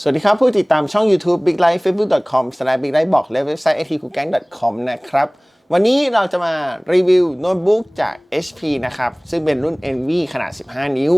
สวัสดีครับ ผู้ติดตามช่อง YouTube Big Life Facebook.com s l a s h Big Life บอกและเว็บไซต์ itcookgang.com นะครับ วันนี้เราจะมารีวิวโน้ตบุ๊กจาก HP นะครับ ซึ่งเป็นรุ่น nv ขนาด 15 นิ้ว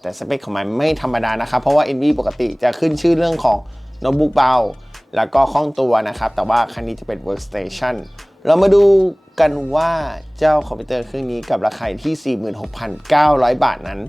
แต่สเปคของมันไม่ธรรมดานะครับ เพราะว่า nv ปกติจะขึ้นชื่อเรื่องของโน้ตบุ๊กเบา แล้วก็คล่องตัวนะครับ แต่ว่าคันนี้จะเป็น workstation เรามาดูกันว่าเจ้าคอมพิวเตอร์เครื่องนี้กับราคาที่ 46,900 บาทนั้น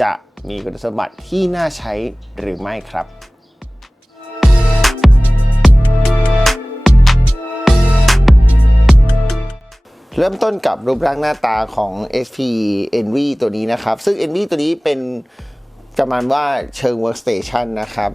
จะมีคุณสมบัติที่น่าใช้หรือไม่ครับ เริ่มต้นกับรูปร่างหน้าตาของ SP Envy ตัวนี้นะครับ ซึ่ง Envy ตัวนี้เป็นประมาณว่าเชิง workstation นะครับ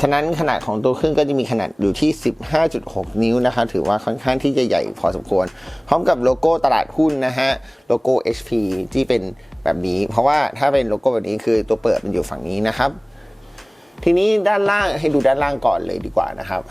ฉะนั้นขนาดของตัวเครื่องก็จะมีขนาดอยู่ที่ 15.6 นิ้วนะครับ ถือว่าค่อนข้างที่จะใหญ่พอสมควร พร้อมกับโลโก้ตลาดหุ้นนะฮะ โลโก้ HP ที่เป็นแบบนี้ เพราะว่าถ้าเป็นโลโก้แบบนี้คือตัวเปิดมันอยู่ฝั่งนี้นะครับ ทีนี้ด้านล่างให้ดูด้านล่างก่อนเลยดีกว่านะครับ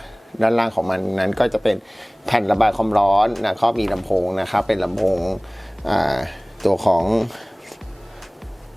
ด้านล่างของมันนั้นก็จะเป็นแผ่นระบายความร้อนนะก็มีลำโพงนะครับ เป็นลำโพงตัวของ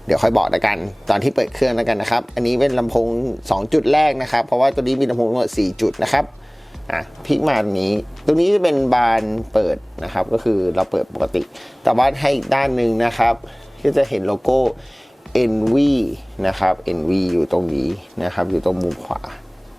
เดี๋ยวค่อยบอกแล้วกัน ตอนที่เปิดเครื่องแล้วกันนะครับ อันนี้เป็นลำโพง 2 จุดแรกนะครับ เพราะว่าตัวนี้มีลำโพงทั้งหมด4จุดนะครับอะพลิกมาตรงนี้ตัวนี้จะเป็นบานเปิดนะครับ ก็คือเราเปิดปกติ แต่ว่าให้อีกด้านหนึ่งนะครับ ก็จะเห็นโลโก้ NV นะครับ NV อยู่ตรงนี้นะครับ อยู่ตรงมุมขวา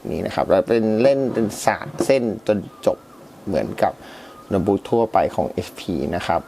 นี่นะครับแล้วเป็นเล่นเป็นสาดเส้นจนจบเหมือนกับโนบุทั่วไปของ HP นะครับ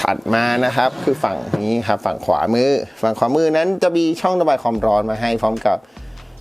ถัดมานะครับคือฝั่งนี้ครับฝั่งขวามือ ฝั่งขวามือนั้นจะมีช่องระบายความร้อนมาให้พร้อมกับ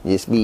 USB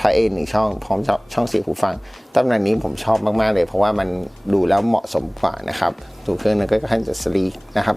Type A หนึ่งช่อง พร้อมช่องเสียบหูฟังตำแหน่งนี้ผมชอบมาก ๆ เลย เพราะว่ามันดูแล้วเหมาะสมกว่านะครับตัวเครื่องนั้นก็ค่อนข้างจะสลีกนะครับ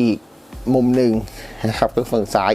อีกมุมหนึ่งนะครับก็ฝั่งซ้าย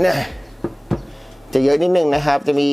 เนี่ย จะเยอะนิดนึงนะครับ จะมี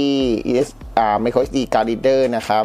ES อ่า micro SD card reader นะครับ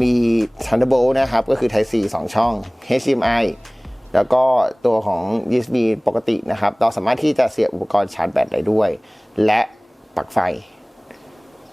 มี Thunderbolt นะครับ ก็คือ Type C 2 ช่อง HDMI แล้วก็ตัวของ USB ปกตินะครับ เราสามารถที่จะเสียบอุปกรณ์ชาร์จแบตได้ด้วย และปลั๊กไฟ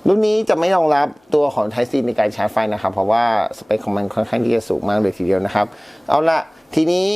รุ่นนี้จะไม่รองรับตัวของ Type C ในการชาร์จไฟนะครับ เพราะว่าสเปคของมันค่อนข้างที่จะสูงมากเลยทีเดียวนะครับ เอาละทีนี้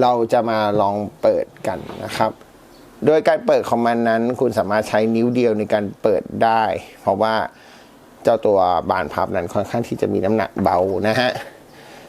เราจะมาลองเปิดกันนะครับ โดยการเปิดของมันนั้น คุณสามารถใช้นิ้วเดียวในการเปิดได้ เพราะว่าเจ้าตัวบานพับนั้นค่อนข้างที่จะมีน้ำหนักเบานะฮะ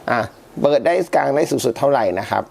อะเปิดได้กลางได้สูงสุดเท่าไหร่นะครับ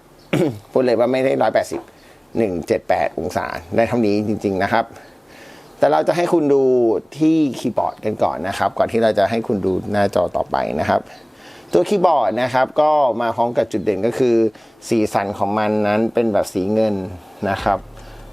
พูดเลยว่าไม่ได้ร้อยแปดสิบหนึ่งเจ็ดแปดองศาได้เท่านี้จริง ๆนะครับ แต่เราจะให้คุณดูที่คีย์บอร์ดกันก่อนนะครับ ก่อนที่เราจะให้คุณดูหน้าจอต่อไปนะครับ ตัวคีย์บอร์ดนะครับ ก็มาพร้อมกับจุดเด่นก็คือ สีสันของมันนั้นเป็นแบบสีเงินนะครับ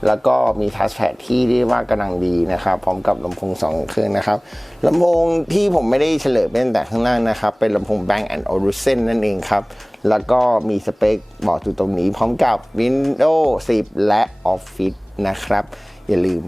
แล้วก็มีทัชแพดที่เรียกว่ากำลังดีนะครับ พร้อมกับลำโพงสองเครื่องนะครับลำโพงที่ผมไม่ได้เฉลยเป็นแต่ข้างล่างนะครับ เป็นลำโพง Bang Olufsen นั่นเองครับ แล้วก็มีสเปคบอกอยู่ตรงนี้ พร้อมกับ Windows 10 และ Office นะครับ อย่าลืม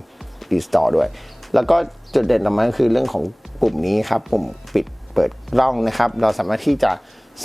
install ด้วย แล้วก็จุดเด่นต่อมาคือเรื่องของปุ่มนี้ครับปุ่มปิดเปิดกล้องนะครับ เราสามารถที่จะ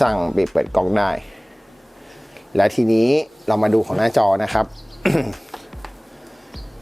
สั่งปิดเปิดกล้องได้ และทีนี้เรามาดูของหน้าจอนะครับ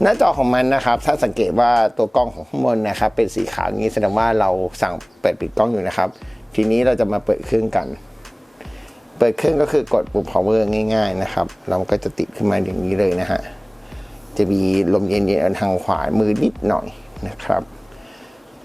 หน้าจอของมันนะครับ ถ้าสังเกตว่าตัวกล้องของข้างบนนะครับ เป็นสีขาวอย่างนี้แสดงว่าเราสั่งเปิดปิดกล้องอยู่นะครับ ทีนี้เราจะมาเปิดเครื่องกัน เปิดเครื่องก็คือกดปุ่ม power ง่าย ๆ นะครับ เราก็จะติดขึ้นมาอย่างนี้เลยนะฮะจะมีลมเย็นๆทางขวามือนิดหน่อยนะครับ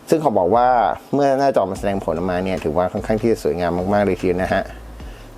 ซึ่งเขาบอกว่าเมื่อหน้าจอมันแสดงผลออกมาเนี่ยถือว่าค่อนข้างที่จะสวยงามมากๆเลยทีเดียวนะฮะ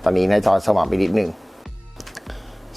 ตอนนี้หน้าจอสว่างไปนิดหนึ่ง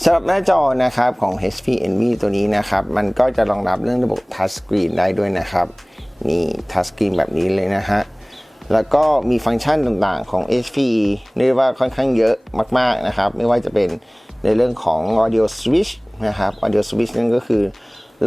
สำหรับหน้าจอนะครับของ HP Envy ตัวนี้นะครับ มันก็จะรองรับเรื่องระบบ Touch Screen ได้ด้วยนะครับ นี่ Touch Screen แบบนี้เลยนะฮะ แล้วก็มีฟังก์ชันต่างๆของ HP เรียกว่าค่อนข้างเยอะมากๆนะครับ ไม่ว่าจะเป็นในเรื่องของ Audio Switch นะครับ Audio Switch นั่นก็คือ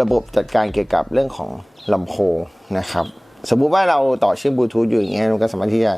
ระบบจัดการเกี่ยวกับเรื่องของลำโพงนะครับ สมมุติว่าเราต่อเชื่อมบลูทูธอยู่อย่างเงี้ยเราก็สามารถที่จะ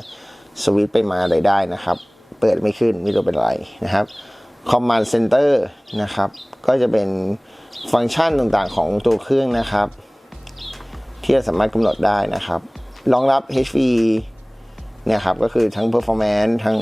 สวิตช์ไปมาอะไรได้นะครับ เปิดไม่ขึ้นไม่รู้เป็นไรนะครับ Command Center นะครับ ก็จะเป็นฟังก์ชันต่างๆของตัวเครื่องนะครับ ที่เราสามารถกำหนดได้นะครับ รองรับ HV เนี่ยครับ ก็คือทั้ง performance ทั้ง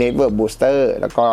network booster แล้วก็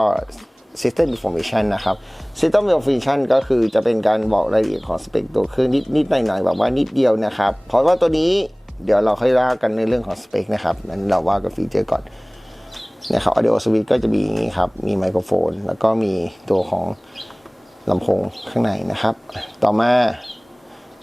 system information นะครับ system information ก็คือจะเป็นการบอกรายละเอียดของสเปคตัวเครื่องนิดนิดหน่อยๆแบบว่านิดเดียวนะครับ เพราะว่าตัวนี้เดี๋ยวเราค่อยว่ากันในเรื่องของสเปคนะครับนั้นเราว่ากันฟีเจอร์ก่อน นะครับ audio switch ก็จะมีอย่างนี้ครับ มีไมโครโฟน แล้วก็มีตัวของลำโพงข้างในนะครับ ต่อมา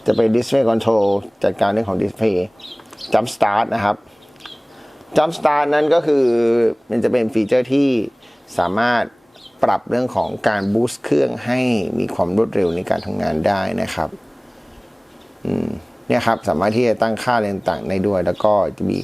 จะเป็น Display Control จัดการเรื่องของ Display Jump Start นะครับ Jump Start นั้นก็คือมันจะเป็นฟีเจอร์ที่สามารถปรับเรื่องของการบูสต์เครื่องให้มีความรวดเร็วในการทำงานได้นะครับเนี่ยครับ สามารถที่จะตั้งค่าอะไรต่างๆได้ด้วย แล้วก็จะมี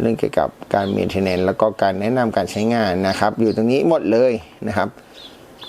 เรื่องเกี่ยวกับการ maintenance แล้วก็การแนะนำการใช้งานนะครับ อยู่ตรงนี้หมดเลยนะครับ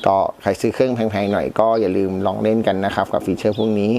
ก็ใครซื้อเครื่องแพงๆหน่อยก็อย่าลืมลองเล่นกันนะครับ กับฟีเจอร์พวกนี้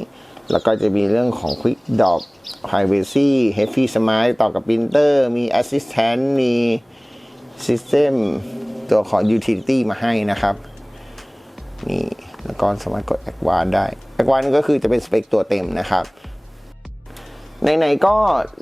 แล้วก็จะมีเรื่องของ Quick Dock Privacy Heavy Smart ต่อกับ Printer มี Assistant มี System ตัวของ Utility มาให้นะครับ นี่แล้วก็สามารถกด a d v a n c e ได้ a d v a n c e ก็คือจะเป็นสเปคตัวเต็มนะครับ ไหนๆก็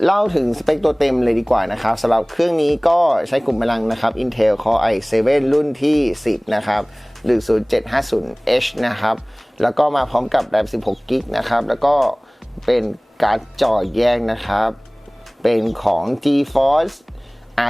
เล่าถึงสเปคตัวเต็มเลยดีกว่านะครับสำหรับเครื่องนี้ก็ใช้กลุ่มพลังนะครับ Intel Core i7 รุ่นที่ 10 นะครับ หรือ 0750H นะครับ แล้วก็มาพร้อมกับแรม 16กิกนะครับ แล้วก็เป็นการ์ดจอแยกนะครับ เป็นของ GeForce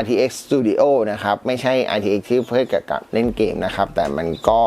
RTX Studio นะครับ ไม่ใช่ RTX ที่เพื่อกับเล่นเกมนะครับ แต่มันก็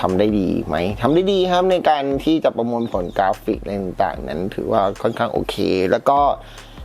ทำได้ดีไหมทำได้ดีครับในการที่จะประมวลผลกราฟิกอะไรต่างๆ นั้นถือว่าค่อนข้างโอเค แล้วก็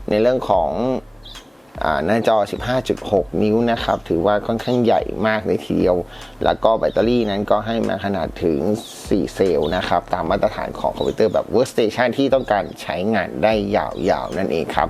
ในเรื่องของอหน้าจอ 15.6 นิ้วนะครับ ถือว่าค่อนข้างใหญ่มากเลยทีเดียว แล้วก็แบตเตอรี่นั้นก็ให้มาขนาดถึง 4 เซลล์นะครับ ตามมาตรฐานของคอมพิวเตอร์แบบ Workstation ที่ต้องการใช้งานได้ยาวๆ นั่นเองครับ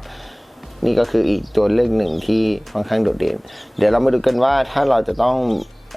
นี่ก็คืออีกตัวเลือกหนึ่งที่ค่อนข้างโดดเด่น เดี๋ยวเรามาดูกันว่าถ้าเราจะต้อง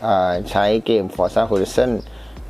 อใช้เกม Forza Horizon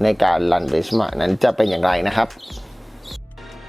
ในการรันเบสมานั้นจะเป็นอย่างไรนะครับ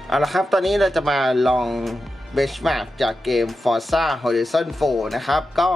เอาละครับ ตอนนี้เราจะมาลองเบสมาจากเกม Forza Horizon 4 นะครับ ก็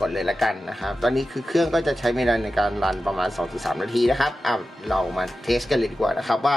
กดเลยละกันนะครับ ตอนนี้คือเครื่องก็จะใช้เวลาในการรันประมาณ 2-3 นาทีนะครับอะเรามาเทสกันเลยดีกว่านะครับว่า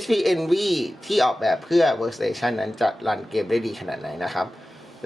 HP Envy ที่ออกแบบเพื่อ Workstation นั้นจะรันเกมได้ดีขนาดไหนนะครับ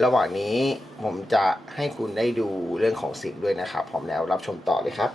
ระหว่างนี้ผมจะให้คุณได้ดูเรื่องของเสิ่งด้วยนะครับ พร้อมแล้วรับชมต่อเลยครับ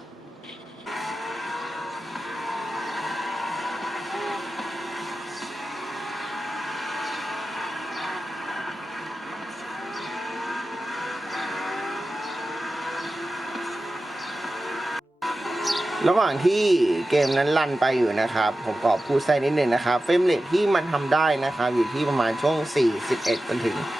ระหว่างที่เกมนั้นลั่นไปอยู่นะครับ ผมก็พูดแทรกนิดหนึ่งนะครับ เฟรมเรทที่มันทำได้นะครับ อยู่ที่ประมาณช่วง 41จนถึง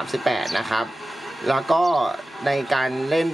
38 นะครับ แล้วก็ในการเล่น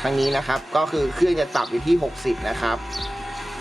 ครั้งนี้นะครับ ก็คือเครื่องจะตับอยู่ที่ 60 นะครับ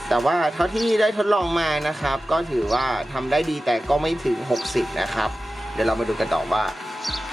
แต่ว่าเท่าที่ได้ทดลองมานะครับ ก็ถือว่าทำได้ดีแต่ก็ไม่ถึง 60 นะครับ เดี๋ยวเรามาดูกันต่อว่า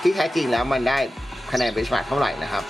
ที่แท้จริงแล้วมันได้คะแนนเบสมาร์เท่าไหร่นะครับ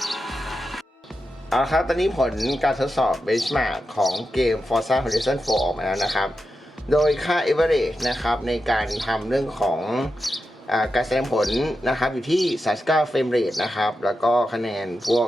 เอาละครับ ตอนนี้ผลการทดสอบ benchmark ของเกม Forza Horizon 4 ออกมาแล้วนะครับ โดยค่า average นะครับในการทำเรื่องของอการแสดงผลนะครับอยู่ที่ 39 frame rate นะครับ แล้วก็คะแนนพวก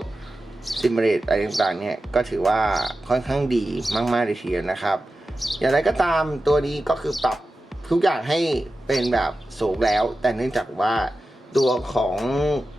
sim rate อะไรต่างๆเนี่ยก็ถือว่าค่อนข้างดีมากๆเลยทีเดียวนะครับ อย่างไรก็ตามตัวนี้ก็คือปรับทุกอย่างให้เป็นแบบสูงแล้ว แต่เนื่องจากว่า ตัวของ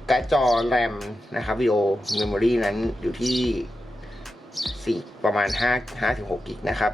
การ์ดจอแรมนะครับ VO Memory นั้นอยู่ที่4ประมาณ5 5ถึง6กิกนะครับ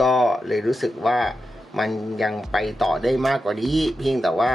ก็เลยรู้สึกว่ามันยังไปต่อได้มากกว่านี้ เพียงแต่ว่า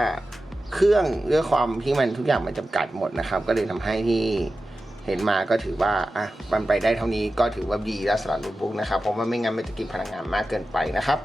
เครื่องด้วยความที่มันทุกอย่างมันจำกัดหมดนะครับ ก็เลยทำให้ที่เห็นมาก็ถือว่าอะมันไปได้เท่านี้ก็ถือว่าดีแล้วสำหรับโน้ตบุ๊กนะครับ เพราะว่าไม่งั้นมันจะกินพลังงานมากเกินไปนะครับ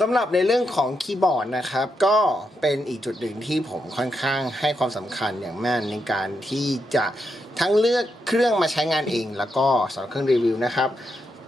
สำหรับในเรื่องของคีย์บอร์ดนะครับ ก็เป็นอีกจุดหนึ่งที่ผมค่อนข้างให้ความสำคัญอย่างมากในการที่จะทั้งเลือกเครื่องมาใช้งานเอง แล้วก็สำหรับเครื่องรีวิวนะครับ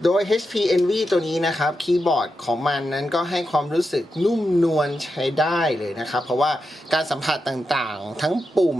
โดย HP Envy ตัวนี้นะครับคีย์บอร์ดของมันนั้นก็ให้ความรู้สึกนุ่มนวลใช้ได้เลยนะครับ เพราะว่าการสัมผัสต่างๆ ทั้งปุ่ม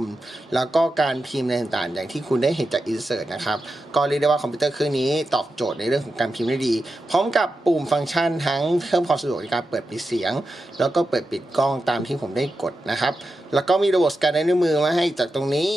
แล้วก็การพิมพ์ต่างๆ อย่างที่คุณได้เห็นจาก Insert นะครับ ก็เรียกได้ว่าคอมพิวเตอร์เครื่องนี้ตอบโจทย์ในเรื่องของการพิมพ์ได้ดี พร้อมกับปุ่มฟังก์ชันทั้งเพิ่มความสะดวกในการเปิดปิดเสียง แล้วก็เปิดปิดกล้องตามที่ผมได้กดนะครับแล้วก็มีระบบสแกนนิ้วมือมาให้จากตรงนี้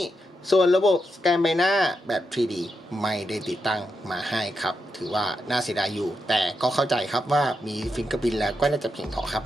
ส่วนระบบสแกนใบหน้าแบบ 3D ไม่ได้ติดตั้งมาให้ครับ ถือว่าน่าเสียดายอยู่ แต่ก็เข้าใจครับว่ามีฟิงเกอร์บินแล้วก็น่าจะเพียงพอครับ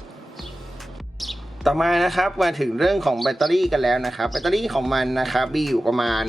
ต่อมานะครับมาถึงเรื่องของแบตเตอรี่กันแล้วนะครับ แบตเตอรี่ของมันนะครับมีอยู่ประมาณ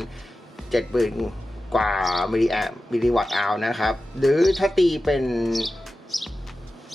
70,000กว่ามิลลิแอมมิลลิวัตต์อาวนะครับ หรือถ้าตีเป็น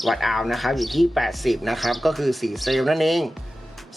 วัตต์อาวนะครับอยู่ที่ 80 นะครับ ก็คือ 4 เซลล์นั่นเอง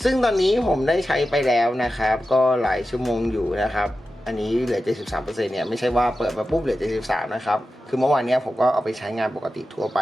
ซึ่งตอนนี้ผมได้ใช้ไปแล้วนะครับ ก็หลายชั่วโมงอยู่นะครับ อันนี้เหลือ 73%เนี่ยไม่ใช่ว่าเปิดมาปุ๊บเหลือ 73 นะครับ คือเมื่อวานนี้ผมก็เอาไปใช้งานปกติทั่วไป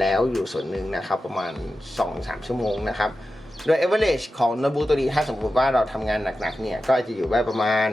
แล้วอยู่ส่วนหนึ่งนะครับประมาณ 2-3 ชั่วโมงนะครับ โดย average ของโนบุ๊กตัวนี้ถ้าสมมติว่าเราทำงานหนักๆเนี่ยก็อาจจะอยู่ได้ประมาณ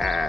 อ่า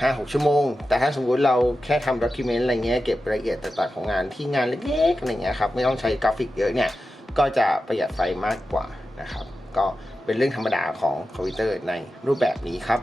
ห้าหกชั่วโมง แต่ถ้าสมมติเราแค่ทำ document อะไรเงี้ยเก็บรายละเอียดต่างๆของงานที่งานเล็กๆอะไรเงี้ยครับไม่ต้องใช้กราฟิกเยอะเนี่ย ก็จะประหยัดไฟมากกว่า นะครับ ก็เป็นเรื่องธรรมดาของคอมพิวเตอร์ในรูปแบบนี้ครับ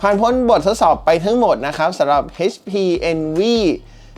ผ่านพ้นบททดสอบไปทั้งหมดนะครับสำหรับ HP Envy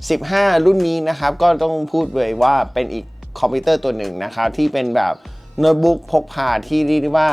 15 รุ่นนี้นะครับ ก็ต้องพูดเลยว่าเป็นอีกคอมพิวเตอร์ตัวหนึ่งนะครับ ที่เป็นแบบโน้ตบุ๊กพกพาที่เรียกได้ว่า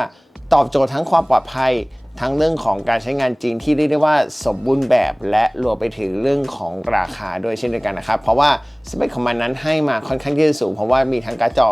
ตอบโจทย์ทั้งความปลอดภัย ทั้งเรื่องของการใช้งานจริงที่เรียกได้ว่าสมบูรณ์แบบและรวมไปถึงเรื่องของราคาด้วยเช่นเดียวกันนะครับ เพราะว่าสเปคของมันนั้นให้มาค่อนข้างที่จะสูง เพราะว่ามีทั้งการ์ดจอ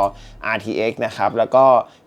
RTX นะครับ แล้วก็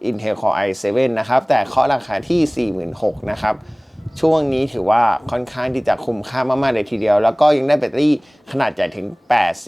Intel Core i7 นะครับ แต่เคาะราคาที่ 46,000นะครับช่วงนี้ถือว่าค่อนข้างที่จะคุ้มค่ามาก ๆ เลยทีเดียว แล้วก็ยังได้แบตเตอรี่ขนาดใหญ่ถึง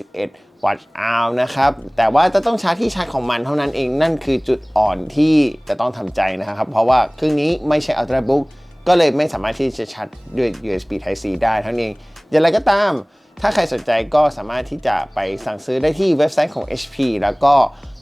81 วัตต์อานะครับ แต่ว่าจะต้องชาร์จที่ชาร์จของมันเท่านั้นเองนั่นคือจุดอ่อนที่จะต้องทำใจนะครับ เพราะว่าเครื่องนี้ไม่ใช่ Ultrabook ก็เลยไม่สามารถที่จะชาร์จด้วย USB Type C ได้เท่านั้นเองอย่างไรก็ตาม ถ้าใครสนใจก็สามารถที่จะไปสั่งซื้อได้ที่เว็บไซต์ของ HP แล้วก็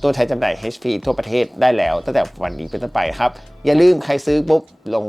ตัวแทนจำหน่าย HP ทั่วประเทศได้แล้ว ตั้งแต่วันนี้เป็นต้นไปครับ อย่าลืมใครซื้อปุ๊บลง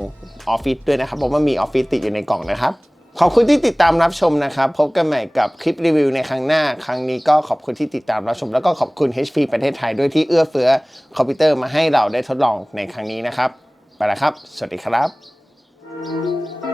ออฟฟิศด้วยนะครับเพราะว่ามีออฟฟิศติดอยู่ในกล่องนะครับ ขอบคุณที่ติดตามรับชมนะครับ พบกันใหม่กับคลิปรีวิวในครั้งหน้า ครั้งนี้ก็ขอบคุณที่ติดตามรับชม แล้วก็ขอบคุณ HP ประเทศไทยด้วยที่เอื้อเฟื้อคอมพิวเตอร์มาให้เราได้ทดลองในครั้งนี้นะครับ ไปแล้วครับ สวัสดีครับ